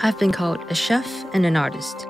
I've been called a chef and an artist.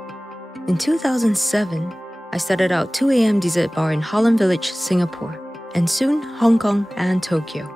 In 2007, I started out 2 a.m. dessert bar in Holland Village, Singapore, and soon Hong Kong and Tokyo.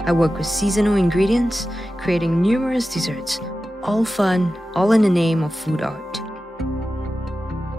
I work with seasonal ingredients, creating numerous desserts, all fun, all in the name of food art.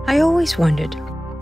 I always wondered,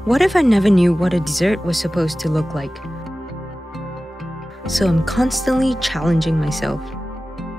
what if I never knew what a dessert was supposed to look like? So I'm constantly challenging myself.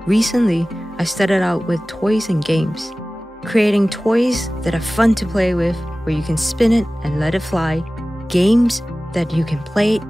Recently, I started out with toys and games, creating toys that are fun to play with, where you can spin it and let it fly, games that you can play,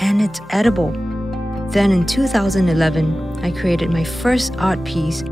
and it's edible. Then in 2011, I created my first art piece,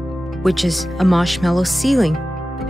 which is a marshmallow ceiling.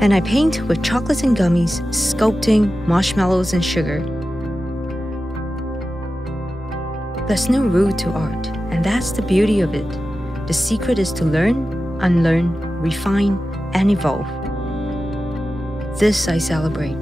And I paint with chocolates and gummies, sculpting marshmallows and sugar. There's no rule to art, and that's the beauty of it. The secret is to learn unlearn, refine, and evolve. This I celebrate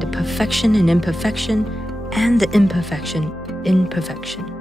the perfection in imperfection and the imperfection in perfection.